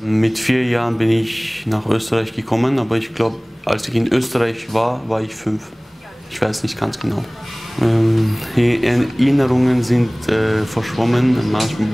Mit vier Jahren bin ich nach Österreich gekommen, aber ich glaube, als ich in Österreich war, war ich fünf. Ich weiß nicht ganz genau. Ähm, die Erinnerungen sind äh, verschwommen,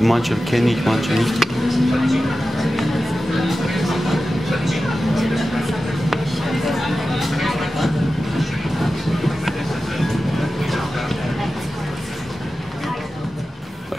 manche, kenne ich, manche nicht.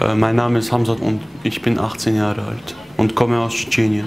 Äh, mein Name ist Hamzat und ich bin 18 Jahre alt und komme aus Tschetschenien.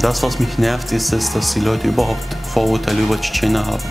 Das, was mich nervt, ist es, dass die Leute überhaupt Vorurteile über Tschetschener haben.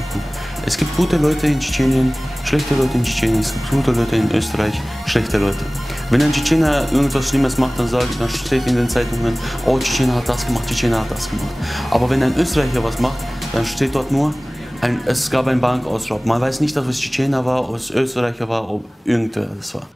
Es gibt gute Leute in Tschetschenien, schlechte Leute in Tschetschenien, es gibt gute Leute in Österreich, schlechte Leute. Wenn ein Tschetschener irgendwas Schlimmes macht, dann, sagt, dann steht in den Zeitungen, oh, Tschetschener hat das gemacht, Tschetschener hat das gemacht. Aber wenn ein Österreicher was macht, dann steht dort nur, ein, es gab einen Bankausraub. Man weiß nicht, ob es Tschetschener war, ob es Österreicher war, ob irgendwer das war.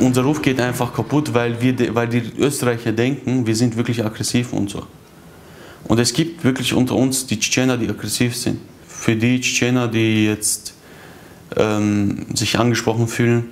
unser Ruf geht einfach kaputt, weil, wir, weil die Österreicher denken, wir sind wirklich aggressiv und so. Und es gibt wirklich unter uns die Tschetschener, die aggressiv sind. Für die Tschetschener, die jetzt ähm, sich angesprochen fühlen,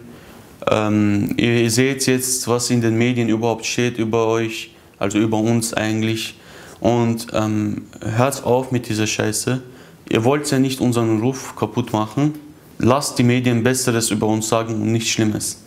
ähm, ihr, seht jetzt, was in den Medien überhaupt steht über euch, also über uns eigentlich. Und ähm, hört auf mit dieser Scheiße. Ihr wollt ja nicht unseren Ruf kaputt machen. Lasst die Medien Besseres über uns sagen und nichts Schlimmes.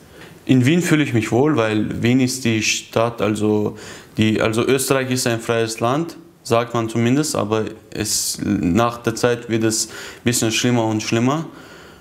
In Wien fühle ich mich wohl, weil Wien ist die Stadt, also, die, also Österreich ist ein freies Land, sagt man zumindest, aber es, nach der Zeit wird es ein bisschen schlimmer und schlimmer.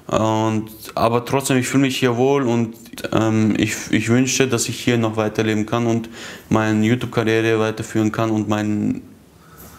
Und, aber trotzdem, ich fühle mich hier wohl und ähm, ich, ich wünschte, dass ich hier noch weiterleben kann und meine YouTube-Karriere weiterführen kann und meine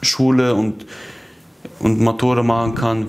Schule und, und Matura machen kann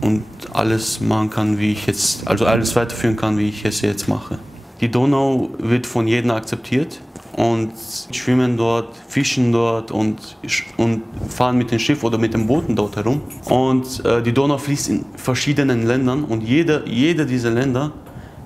und alles machen kann, wie ich jetzt, also alles weiterführen kann, wie ich es jetzt mache. Die Donau wird von jedem akzeptiert und schwimmen dort, fischen dort und, und fahren mit dem Schiff oder mit den Booten dort herum. Und äh, die Donau fließt in verschiedenen Ländern und jeder, jeder dieser Länder,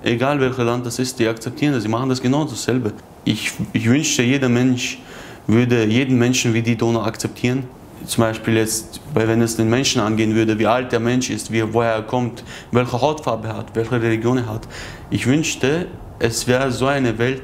egal welches Land das ist, die akzeptieren das, sie machen das genau dasselbe. Ich, ich wünschte, jeder Mensch würde jeden Menschen wie die Donau akzeptieren. Zum Beispiel jetzt, wenn es den Menschen angehen würde, wie alt der Mensch ist, wie, woher er kommt, welche Hautfarbe er hat, welche Religion er hat. Ich wünschte, es wäre so eine Welt,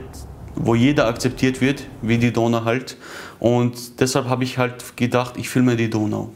wo jeder akzeptiert wird, wie die Donau halt. Und deshalb habe ich halt gedacht, ich filme die Donau.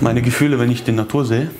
Meine Gefühle, wenn ich die Natur sehe,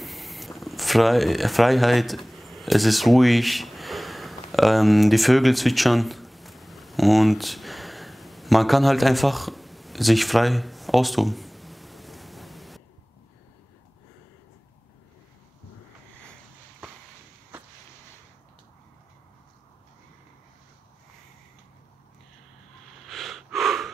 Fre Freiheit, es ist ruhig, ähm, die Vögel zwitschern und man kann halt einfach sich frei austoben.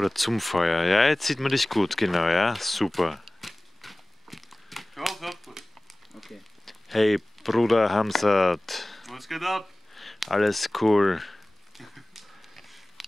Oder zum Feuer. Ja, jetzt sieht man dich gut, genau, ja. Super. Okay. Hey, Bruder Hamzat. Was geht ab? Alles cool.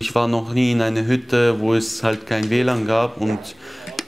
Ich war noch nie in einer Hütte, wo es halt kein WLAN gab und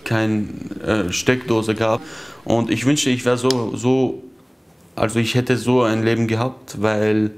keine äh, Steckdose gab. Und ich wünschte, ich wäre so, so, also ich hätte so ein Leben gehabt, weil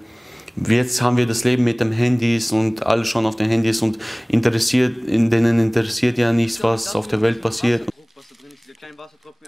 Jetzt haben wir das Leben mit den Handys und alle schon auf den Handys und interessiert, in denen interessiert ja nichts, was auf der Welt passiert. Was da drin ist, diese kleinen Wassertropfen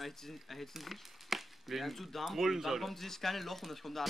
kleine Loch und das kommt da.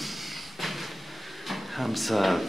Hamsat.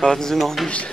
Warten Sie noch nicht.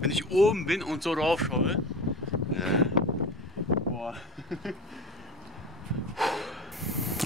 Wenn ich oben bin und so rauf schaue. Boah.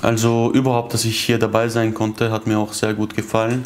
Also überhaupt, dass ich hier dabei sein konnte, hat mir auch sehr gut gefallen.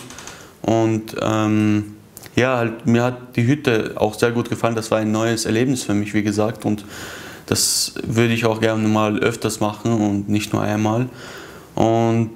Und ähm, ja, halt, mir hat die Hütte auch sehr gut gefallen. Das war ein neues Erlebnis für mich, wie gesagt. Und das würde ich auch gerne mal öfters machen und nicht nur einmal. Und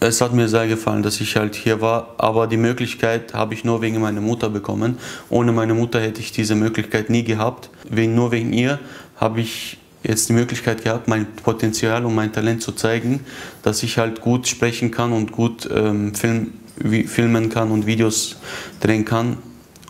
es hat mir sehr gefallen, dass ich halt hier war, aber die Möglichkeit habe ich nur wegen meiner Mutter bekommen. Ohne meine Mutter hätte ich diese Möglichkeit nie gehabt. Nur wegen ihr habe ich jetzt die Möglichkeit gehabt, mein Potenzial und mein Talent zu zeigen, dass ich halt gut sprechen kann und gut ähm, Film, wie, filmen kann und Videos drehen kann.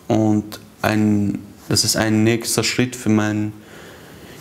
Und ein, das ist ein nächster Schritt für meine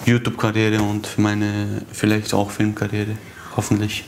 YouTube-Karriere und für meine vielleicht auch Filmkarriere, hoffentlich.